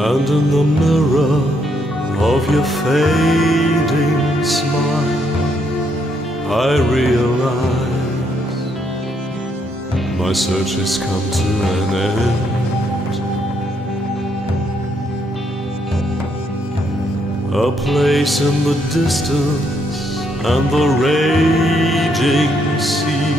And in the mirror of your fading smile, I realize my search has come to an end. A place in the distance and the raging sea.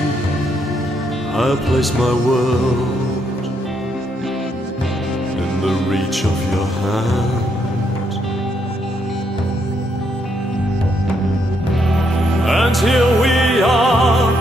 I place my world the reach of your hand. And here we are,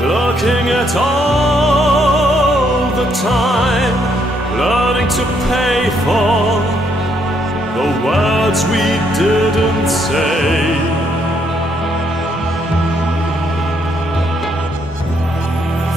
looking at all the time, learning to pay for the words we didn't say.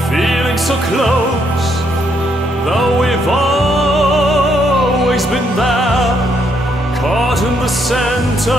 Feeling so close, though we've always the center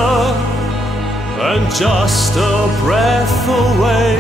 and just a breath away.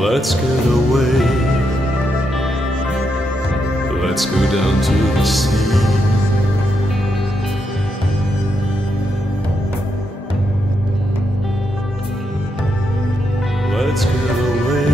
Let's get away. Let's go down to the sea. Let's get away.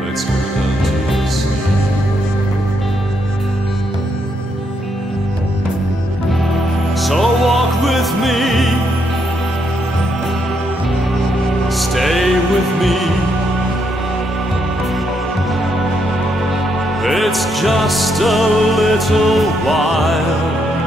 Let's go down to the sea. So walk with me. Stay with me. It's just a little while.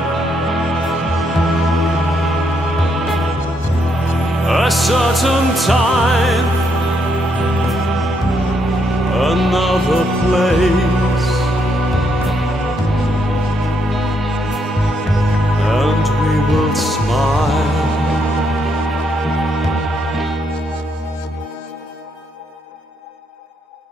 Certain time,